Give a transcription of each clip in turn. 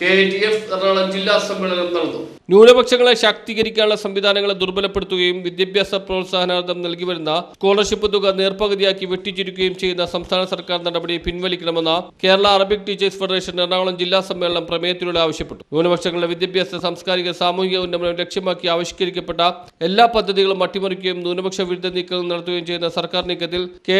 K T F Ernakulam ജില്ലാ സമ്മേളനം നടന്നു. ന്യൂനപക്ഷങ്ങളെ ശാക്തീകരിക്കാനുള്ള സംവിധാനങ്ങളെ ദുർബലപ്പെടുത്തുകയും വിദ്യാഭ്യാസ പ്രോത്സാഹനാർത്ഥം നൽകി വരുന്ന സ്കോളർഷിപ്പ് തുക നേർപ്പകുതിയാക്കി വെട്ടിച്ചുരുക്കുകയും ചെയ്യുന്ന സംസ്ഥാന സർക്കാർ നടപടി പിൻവലിക്കണമെന്ന് Kerala Arabic teachers federation Ernakulam ജില്ലാ സമ്മേളനം പ്രമേയത്തിലൂടെ ആവശ്യപ്പെട്ടു. ന്യൂനപക്ഷങ്ങളുടെ വിദ്യാഭ്യാസ സാംസ്കാരിക സാമൂഹിക ഉന്നമനം ലക്ഷ്യമാക്കി ആവിഷ്കരിക്കപ്പെട്ട എല്ലാ പദ്ധതികളും അട്ടിമറിക്കുകയും ന്യൂനപക്ഷ വിരുദ്ധ നീക്കങ്ങൾ നടത്തുകയും ചെയ്യുന്ന സർക്കാർ നീക്കത്തിൽ കെ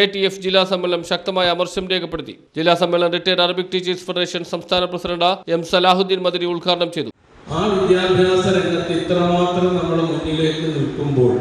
ടി എഫ് ജില്ലാ സമ്മേളനം ശക്തമായ അമർശം രേഖപ്പെടുത്തി. ജില്ലാ സമ്മേളനം റിട്ടയർഡ് അറബിക് ടീച്ചേഴ്സ് ഫെഡറേഷൻ സംസ്ഥാന പ്രസിഡന്റ് എം സലാഹുദ്ദീൻ മദരി ഉദ്ഘാടനം ചെയ്തു. ആ വിദ്യാഭ്യാസ രംഗത്ത് ഇത്രമാത്രം നമ്മൾ മുന്നിലേക്ക് നിൽക്കുമ്പോൾ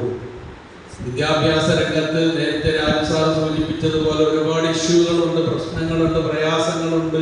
വിദ്യാഭ്യാസ രംഗത്ത് നേരത്തെ രാജസാർ സൂചിപ്പിച്ചതുപോലെ ഒരുപാട് ഇഷ്യൂകളുണ്ട് പ്രശ്നങ്ങളുണ്ട് പ്രയാസങ്ങളുണ്ട്.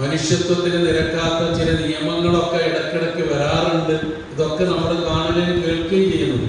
മനുഷ്യത്വത്തിന് നിരക്കാത്ത ചില നിയമങ്ങളൊക്കെ ഇടക്കിടക്ക് വരാറുണ്ട്. ഇതൊക്കെ നമ്മൾ കാണുകയും കേൾക്കുകയും ചെയ്യുന്നു.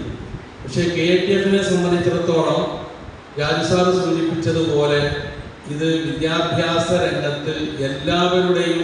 പക്ഷേ കെ ടി എഫിനെ സംബന്ധിച്ചിടത്തോളം രാജസാർ സൂചിപ്പിച്ചതുപോലെ ഇത് വിദ്യാഭ്യാസ രംഗത്ത് എല്ലാവരുടെയും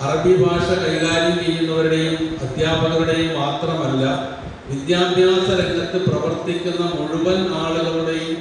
അറബി ഭാഷ കൈകാര്യം ചെയ്യുന്നവരുടെയും അധ്യാപകരുടെയും മാത്രമല്ല വിദ്യാഭ്യാസ രംഗത്ത് പ്രവർത്തിക്കുന്ന മുഴുവൻ ആളുകളുടെയും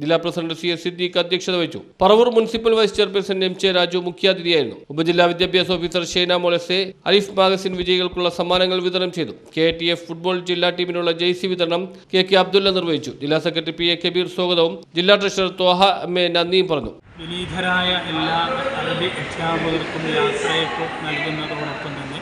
ജില്ലാ പ്രസിഡന്റ് സി എസ് സിദ്ദീഖ് അധ്യക്ഷത വഹിച്ചു. Paravur municipal vice chairperson M ചെ രാജു മുഖ്യാതിഥിയായിരുന്നു. ഉപജില്ലാ വിദ്യാഭ്യാസ ഓഫീസർ ഷെയ്ന മോളസെ അലിഫ് മാഗസിൻ വിജയികൾക്കുള്ള സമ്മാനങ്ങൾ വിതരണം ചെയ്തു. കെ ടി എഫ് ഫുട്ബോൾ ജില്ലാ ടീമിനുള്ള ജെയ്സി വിതരണം കെ കെ അബ്ദുള്ള നിർവഹിച്ചു. ജില്ലാ സെക്രട്ടറി പി എ കബീർ സ്വാഗതവും ജില്ലാ ട്രഷറർ ത്വാഹ എം എ നന്ദിയും പറഞ്ഞു. വിനീതരായ എല്ലാ അറബി അധ്യാപകർക്കും യാത്രയപ്പ് നൽകുന്നതോടൊപ്പം തന്നെ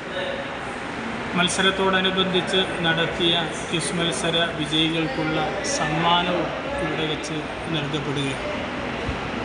മത്സരത്തോടനുബന്ധിച്ച് നടത്തിയ ക്വിസ് മത്സര വിജയികൾക്കുള്ള സമ്മാനവും ഇവിടെ വെച്ച് നൽകപ്പെടുകയാണ്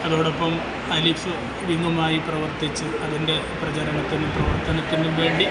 അതോടൊപ്പം അലിഫ് വിങ്ങുമായി പ്രവർത്തിച്ച് അതിന്റെ പ്രചരണത്തിനും പ്രവർത്തനത്തിനും വേണ്ടി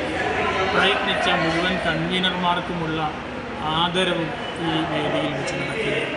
പ്രയത്നിച്ച മുഴുവൻ കൺവീനർമാർക്കുമുള്ള ആദരവും ഈ വേദിയിൽ വെച്ച് നടക്കുകയാണ്.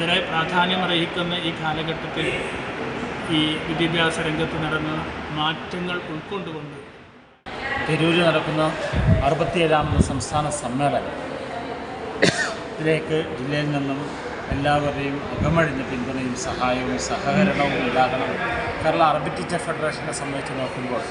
ഏറെ പ്രാധാന്യമർഹിക്കുന്ന ഈ കാലഘട്ടത്തിൽ ഈ വിദ്യാഭ്യാസ രംഗത്ത് നടന്ന മാറ്റങ്ങൾ ഉൾക്കൊണ്ടുകൊണ്ട് തിരൂരിൽ നടക്കുന്ന അറുപത്തിയേഴാമത് സംസ്ഥാന സമ്മേളനം. ഇതിലേക്ക് ജില്ലയിൽ നിന്നും എല്ലാവരുടെയും അകമഴിഞ്ഞ പിന്തുണയും സഹായവും സഹകരണവും ഉണ്ടാകണം. കേരള അറബി ടീച്ചർ ഫെഡറേഷനെ സംബന്ധിച്ച് നോക്കുമ്പോൾ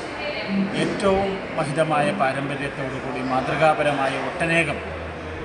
ഏറ്റവും മഹിതമായ പാരമ്പര്യത്തോടുകൂടി മാതൃകാപരമായ ഒട്ടനേകം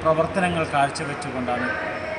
പ്രവർത്തനങ്ങൾ കാഴ്ചവെച്ചുകൊണ്ടാണ്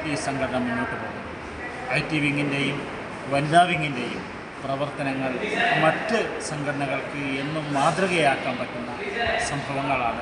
ഈ സംഘടന മുന്നോട്ട് പോകുന്നത്. ഐ ടി വിങ്ങിന്റെയും വനിതാ വിങ്ങിന്റെയും പ്രവർത്തനങ്ങൾ മറ്റ് സംഘടനകൾക്ക് എന്നും മാതൃകയാക്കാൻ പറ്റുന്ന സംഭവങ്ങളാണ്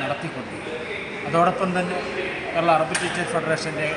നടത്തിക്കൊണ്ടിരിക്കുന്നത്. അതോടൊപ്പം തന്നെ കേരള അറബി ടീച്ചർ ഫെഡറേഷന്റെ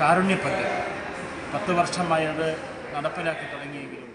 കാരുണ്യ പദ്ധതി പത്ത് വർഷമായി അത് നടപ്പിലാക്കി തുടങ്ങിയെങ്കിലും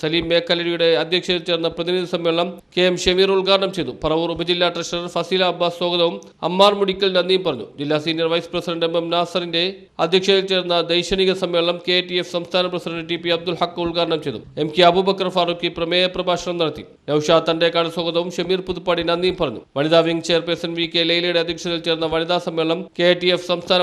സലീം മേക്കലരിയുടെ അധ്യക്ഷതയിൽ ചേർന്ന പ്രതിനിധി സമ്മേളനം കെ എം ഷമീർ ഉദ്ഘാടനം ചെയ്തു. പറവൂർ ഉപജില്ലാ ട്രഷറർ ഫസീല അബ്ബാസ് സ്വാഗതവും അമ്മാർ മുടിക്കൽ നന്ദിയും പറഞ്ഞു. ജില്ലാ senior vice president M M നാസറിന്റെ അധ്യക്ഷതയിൽ ചേർന്ന ദൈക്ഷണിക സമ്മേളനം കെ ടി എഫ് സംസ്ഥാന president T P Abdul Haq ഉദ്ഘാടനം ചെയ്തു. എം കെ അബൂബക്കർ ഫാറൂഖി പ്രമേയ പ്രഭാഷണം നടത്തി. നൌഷാദ് തണ്ടേക്കാട് സ്വാഗതവും ഷമീർ പുതുപ്പാടി നന്ദിയും പറഞ്ഞു. വനിതാ വിംഗ് ചെയർപേഴ്സൺ വി കെ ലൈലയുടെ അധ്യക്ഷതയിൽ ചേർന്ന വനിതാ സമ്മേളനം കെ ടി എഫ് സംസ്ഥാന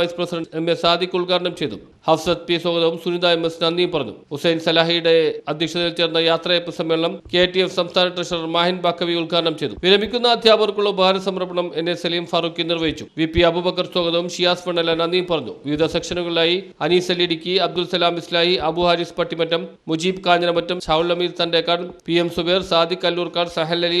vice president M A Sadiq ഉദ്ഘാടനം ചെയ്തു. ഹഫ്സത്ത് പി സ്വാഗതവും സുനിത എം എസ് നന്ദിയും പറഞ്ഞു. ഹുസൈൻ സലാഹിയുടെ അധ്യക്ഷതയിൽ ചേർന്ന യാത്രയപ്പ് സമ്മേളനം കെ ടി എഫ് സംസ്ഥാന ട്രഷറർ മാഹിൻ ബാക്കവി ഉദ്ഘാടനം ചെയ്തു. വിരമിക്കുന്ന അധ്യാപകർക്കുള്ള ഉപഹാരസമർപ്പണം എൻ എ സലീം ഫാറൂഖി നിർവഹിച്ചു. വി പി അബുബക്കർ സ്വാഗതവും ഷിയാസ് ഫണ്ണല നന്ദിയും പറഞ്ഞു. വിവിധ സെക്ഷനുകളിലായി അനീസ് അലി ഇടുക്കി അബ്ദുൽ സലാം ഇസ്ലാഹി അബു ഹാരിസ് പട്ടിമറ്റം മുജീബ് കാഞ്ഞനമറ്റം ഷാവുൽ അമീർ തണ്ടേക്കാട് പി എം സുബേർ സാദിഖ് കല്ലൂർക്കാർ സഹൽ അലി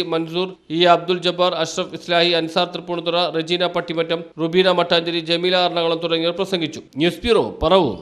മൻസൂർ ഇ അബ്ദുൽ ജബ്ബാർ അഷ്റഫ് ഇസ്ലാഹി അൻസാർ തൃപ്പൂണിത്തുറ റജീന പട്ടിമറ്റം റുബീന മട്ടാഞ്ചേരി ജമീല എറണാകുളം തുടങ്ങിയവർ പ്രസംഗിച്ചു. News bureau Paravur.